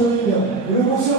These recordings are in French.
le ring. Et le rouge,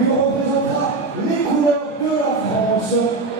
il représentera les couleurs de la France.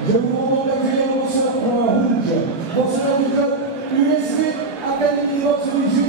Je vous demande d'accueillir le coureur rouge, boxeur du club USB Académie de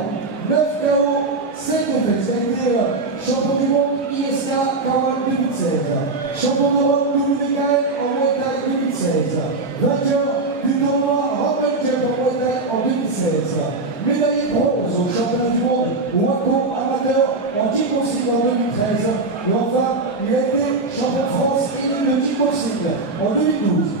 en 2013, et enfin, il a été champion de France élite de kickboxing en 2012,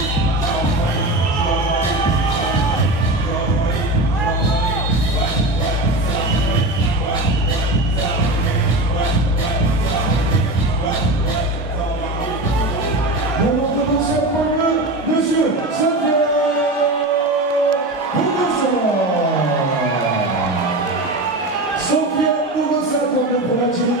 Sofiane pour l'Algérie,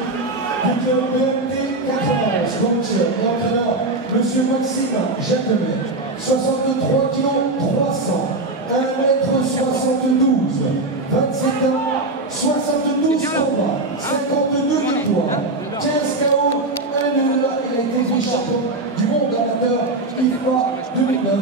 du club BMT 91, coach et entraîneur, monsieur Maxime Jacquemet, 63 kg 300, 1 m 72, 27 ans, 72 combats, 52 victoires, 15 KO, 1 nul, il a été vice-champion du monde amateur IFA 2009,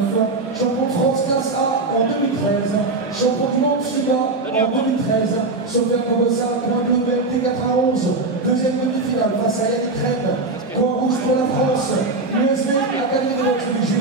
champion de France classe A en 2013, champion du monde SUDA en 2013, Sofiane Bogossa, point bleu BMT 91, deuxième demi-finale face à Yannick Rennes, coin rouge pour la France, USB Académie de boxe du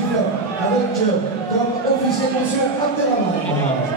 avec euh, comme officiel monsieur Abdelrahman.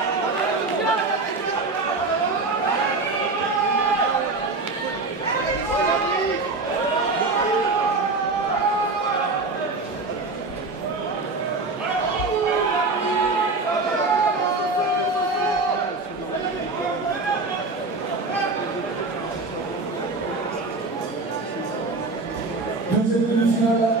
Deuxième demi-finale, la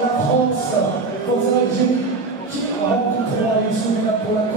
La France, à l'Algérie, qui rencontrera soumettra pour la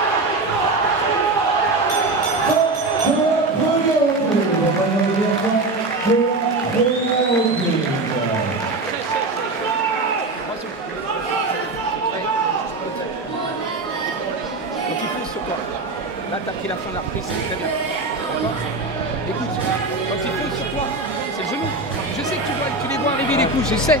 arriver les coups, je sais.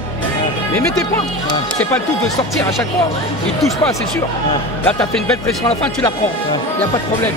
Mais mets tes points. C'est pas le tout de sortir à chaque fois. Il ne touche pas, c'est sûr. Là, tu as fait une belle pression à la fin, tu la prends. Il n'y a pas de problème.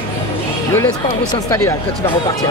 Ne laisse pas s'installer là quand tu vas repartir.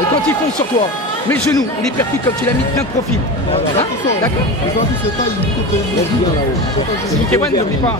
Et quand ils foncent sur toi, mets le genou, on les percute comme tu l'as mis bien de profil. Hein D'accord Kewan, n'oublie pas.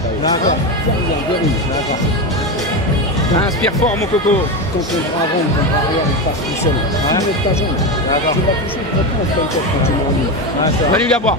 Inspire fort, mon coco. Quand on prend avant, arrière, il passe tout seul. Tu mets ta jambe. Tu vas toucher la boire.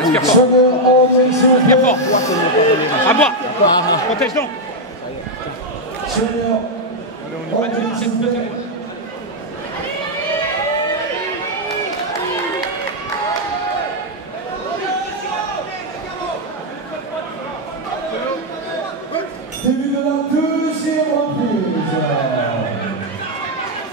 Inspire fort. Second ordre, s'il vous Inspire plaît. fort. À boire. Protège donc. Seigneur, ordre, s'il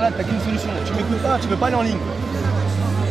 Alors là, t'as qu'une solution. Tu m'écoutes pas, tu veux pas aller en ligne.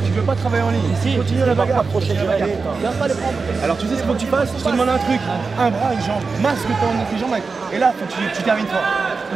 Tu veux pas travailler en ligne. Si, continue la bagarre. Approcher. Viens pas les prendre. Alors tu sais ce qu'il faut que tu fasses Je te demande un truc. Un bras, une jambe. Masque ton, tes jambes. Et là, faut que tu, tu termines fort.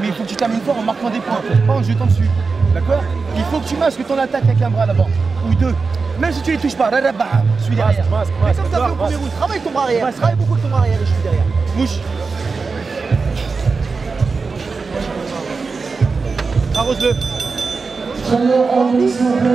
Mais il faut que tu termines fort en marquant des points. Pas en jetant dessus. D'accord Il faut que tu masques ton attaque avec un bras d'abord. Ou deux. Même si tu les touches pas. Je suis derrière. masque, Mais masque. comme ça fait au premier round. Travaille ton bras arrière. Travaille beaucoup ton bras arrière et je suis derrière. Mouche. Arrose-le. En s'il vous plaît.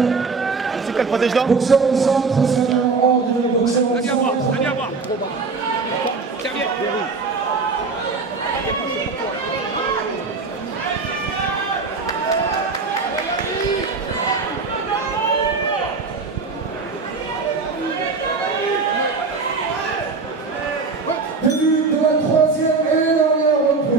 C'est qu'elle protège là Boxeur au centre,